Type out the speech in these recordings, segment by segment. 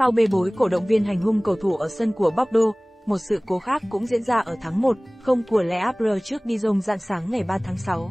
Sau bê bối cổ động viên hành hung cầu thủ ở sân của Bordeaux, một sự cố khác cũng diễn ra ở tháng 1, không của Le Havre trước Dijon dạng sáng ngày 3 tháng 6.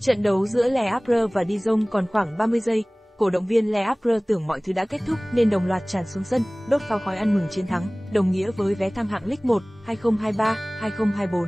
Trận đấu giữa Le Havre và Dijon còn khoảng 30 giây, cổ động viên Le Havre tưởng mọi thứ đã kết thúc nên đồng loạt tràn xuống sân, đốt pháo khói ăn mừng chiến thắng, đồng nghĩa với vé thăng hạng League 1 2023-2024.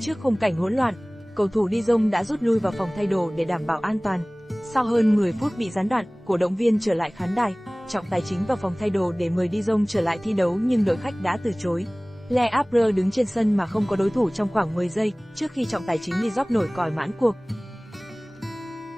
Trước khung cảnh hỗn loạn, cầu thủ Dijon đã rút lui vào phòng thay đồ để đảm bảo an toàn. Sau hơn 10 phút bị gián đoạn, cổ động viên trở lại khán đài, trọng tài chính vào phòng thay đồ để mời Dijon trở lại thi đấu nhưng đội khách đã từ chối. Le Havre đứng trên sân mà không có đối thủ trong khoảng 10 giây, trước khi trọng tài chính Lizop nổi còi mãn cuộc.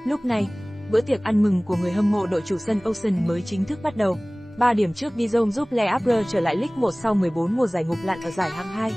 Lúc này, bữa tiệc ăn mừng của người hâm mộ đội chủ sân Ocean mới chính thức bắt đầu. 3 điểm trước Dijon giúp Le Havre trở lại League 1 sau 14 mùa giải ngục lặn ở giải hạng 2.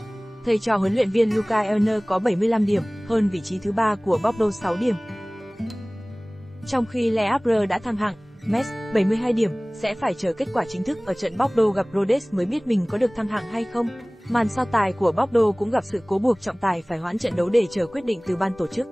Thầy trò huấn luyện viên Luca Elner có 75 điểm, hơn vị trí thứ 3 của Bordeaux 6 điểm. Trong khi Le Havre đã thăng hạng, Metz, 72 điểm, sẽ phải chờ kết quả chính thức ở trận Bordeaux gặp Rodez mới biết mình có được thăng hạng hay không. Màn so tài của Bordeaux cũng gặp sự cố buộc trọng tài phải hoãn trận đấu để chờ quyết định từ ban tổ chức.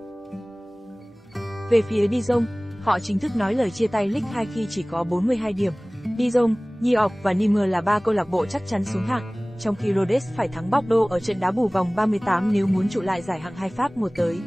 Về phía Dijon, họ chính thức nói lời chia tay League 2 khi chỉ có 42 điểm. Dijon, Niort và Nîmes là ba câu lạc bộ chắc chắn xuống hạng, trong khi Rodez phải thắng Bordeaux ở trận đá bù vòng 38 nếu muốn trụ lại giải hạng hai Pháp mùa tới.